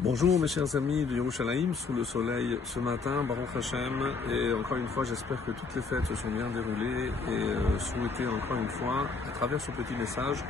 Bonjour mes chers amis de Yerushalayim, sous le soleil ce matin, Baruch Hashem, et encore une fois j'espère que toutes les fêtes se sont bien déroulées et euh, souhaiter encore une fois, à travers ce petit message,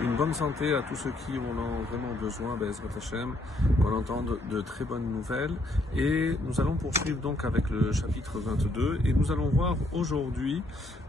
une bonne santé à tous ceux qui en ont vraiment besoin, Bezrat Hashem, qu'on entende de très bonnes nouvelles. Et nous allons poursuivre donc avec le chapitre 22 et nous allons voir aujourd'hui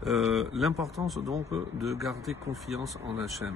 euh, l'importance donc de garder confiance en Hachem.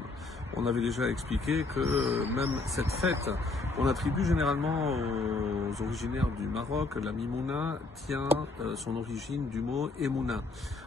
On avait déjà expliqué que euh, même cette fête qu'on attribue généralement aux originaires du Maroc, la Mimouna, tient euh, son origine du mot Emouna.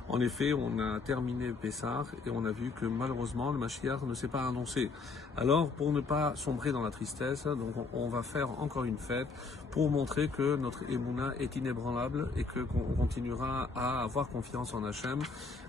En effet, on a terminé Pessah et on a vu que malheureusement le Mashiach ne s'est pas annoncé. Alors, pour ne pas sombrer dans la tristesse, donc on va faire encore une fête pour montrer que notre Emouna est inébranlable et qu'on continuera à avoir confiance en Hachem,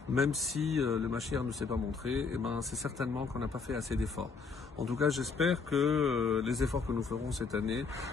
même si euh, le Mashiach ne s'est pas montré. Et eh ben, c'est certainement qu'on n'a pas fait assez d'efforts. En tout cas, j'espère que euh, les efforts que nous ferons cette année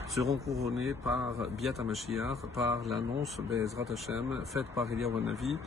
seront couronnés par Biat Mashiach, par l'annonce Bezrat Hashem faite par Elia Wanavi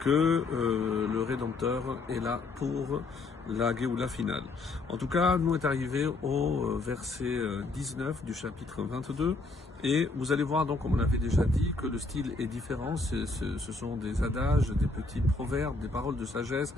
que euh, le Rédempteur est là pour la Géoula finale. En tout cas, nous est arrivé au euh, verset 19 du chapitre 22 et vous allez voir donc, comme on avait déjà dit, que le style est différent. Ce, sont des adages, des petits proverbes, des paroles de sagesse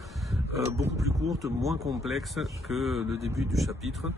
beaucoup plus courtes, moins complexes que le début du chapitre.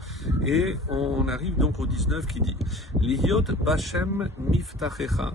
Et on arrive donc au 19 qui dit Lihiot Bachem Miftachecha,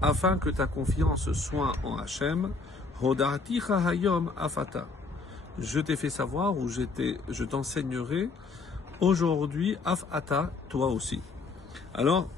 afin que ta confiance soit en Hachem, Hayom Afata. Je t'ai fait savoir ou je t'enseignerai aujourd'hui Afata, toi aussi. Alors,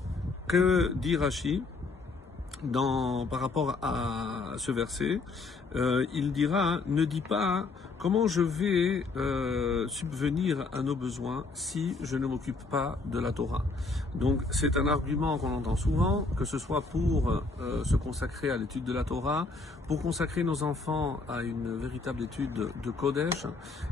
que dit Rashi par rapport à ce verset euh, Il dira, ne dis pas Comment je vais euh, subvenir à nos besoins si je ne m'occupe pas de la Torah. Donc c'est un argument qu'on entend souvent, que ce soit pour euh, se consacrer à l'étude de la Torah, pour consacrer nos enfants à une véritable étude de Kodesh,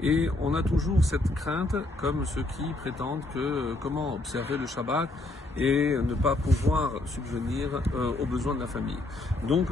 et on a toujours cette crainte, comme ceux qui prétendent que comment observer le Shabbat et ne pas pouvoir subvenir aux besoins de la famille. Donc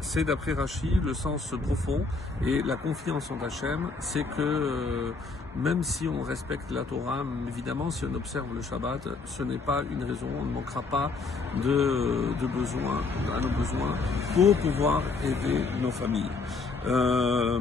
c'est d'après Rachid le sens profond et la confiance en Hachem, c'est que euh, même si on respecte la Torah, évidemment, si on observe le Shabbat, ce n'est pas une raison, on ne manquera pas de, de besoins, à nos besoins pour pouvoir aider nos familles. Euh,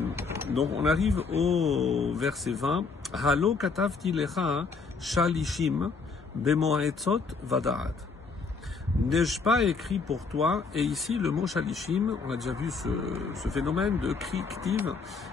donc on arrive au verset 20. Halo katavti lecha shalishim. N'ai-je pas écrit pour toi Et ici, le mot shalishim, on a déjà vu ce, phénomène de cri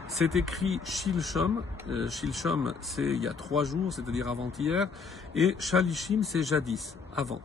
c'est écrit shilshom. Euh, shilshom, c'est il y a trois jours, c'est-à-dire avant-hier. Et shalishim, c'est jadis, avant.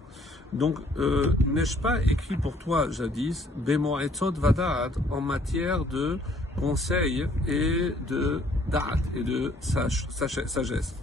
Donc, euh, n'ai-je pas écrit pour toi jadis, bemo etzot vadad, en matière de conseil et de da'at, et de sagesse.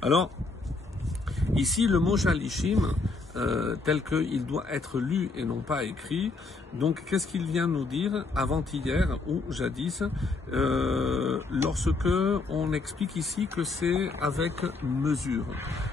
Alors, ici, le mot shalishim, euh, tel qu'il doit être lu et non pas écrit. Donc qu'est-ce qu'il vient nous dire avant-hier ou jadis euh, lorsque on explique ici que c'est avec mesure?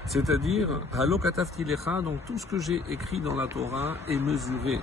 C'est-à-dire, donc tout ce que j'ai écrit dans la Torah est mesuré.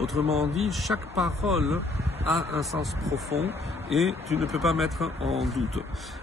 Autrement dit, chaque parole a un sens profond et tu ne peux pas mettre en doute.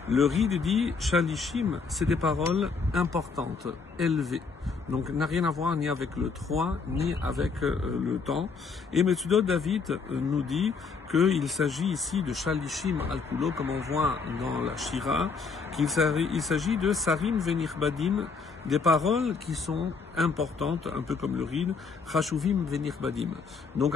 Le ride dit, Shalishim, c'est des paroles importantes, élevées. Donc n'a rien à voir ni avec le 3 ni avec euh, le temps. Et Metsudot David euh, nous dit qu'il s'agit ici de Shalishim al-Kulo, comme on voit dans la Shira, qu'il s'agit de Sarim Venirbadim, des paroles qui sont importantes, un peu comme le Rid, Chashuvim Venirbadim. Donc,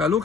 Alo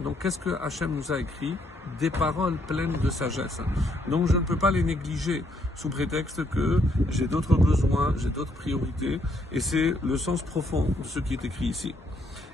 donc qu'est-ce que Hachem nous a écrit? Des paroles pleines de sagesse. Donc, je ne peux pas les négliger sous prétexte que j'ai d'autres besoins, j'ai d'autres priorités, et c'est le sens profond de ce qui est écrit ici.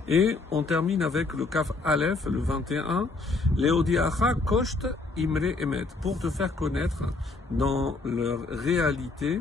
Et on termine avec le Kaf Aleph, le 21, Leodiacha Kost Imre Emet, pour te faire connaître dans leur réalité,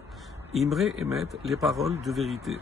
Imre Emet, les paroles de vérité.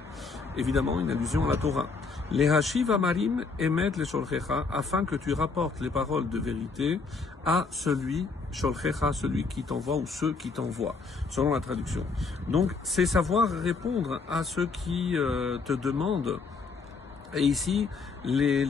Évidemment, une allusion à la Torah. Les Hashiv Amarim Emet les Sholchecha, afin que tu rapportes les paroles de vérité à celui, Sholchecha, celui qui t'envoie ou ceux qui t'envoient, selon la traduction. Donc, c'est savoir répondre à ceux qui euh, te demandent Et ici, les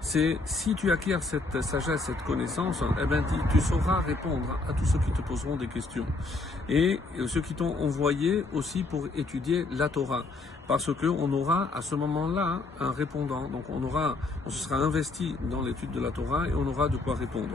c'est si tu acquiers cette sagesse, cette connaissance, eh ben, tu, sauras répondre à tous ceux qui te poseront des questions. Et ceux qui t'ont envoyé aussi pour étudier la Torah. Parce que on aura à ce moment-là un répondant. Donc on aura, on se sera investi dans l'étude de la Torah et on aura de quoi répondre.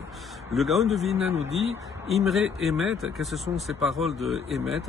Le Gaon de Vilna nous dit, Imre Emet, que ce sont ces paroles de Emet,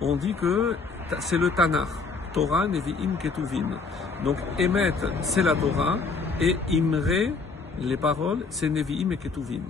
on dit que c'est le Tanakh. Torah, Nevi'im, Ketuvim. Donc, Emet, c'est la Torah, et Imre, les paroles, c'est Nevi'im et Ketuvim.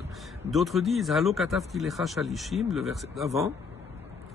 D'autres disent, Halo katavti lecha shalishim, le verset d'avant,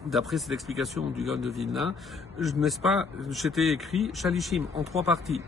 d'après cette explication du Gaon de Vilna, n'est-ce pas, j'étais écrit Shalishim en trois parties.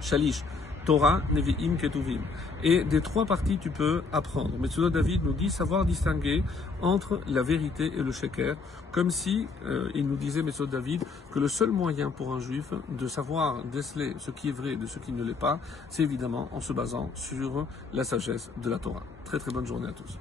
Shalish, Torah, Nevi'im, Ketuvim. Et des trois parties, tu peux apprendre. Metsudo David nous dit savoir distinguer entre la vérité et le sheker, comme si euh, il nous disait, Metsudo David, que le seul moyen pour un juif de savoir déceler ce qui est vrai de ce qui ne l'est pas, c'est évidemment en se basant sur la sagesse de la Torah. Très très bonne journée à tous.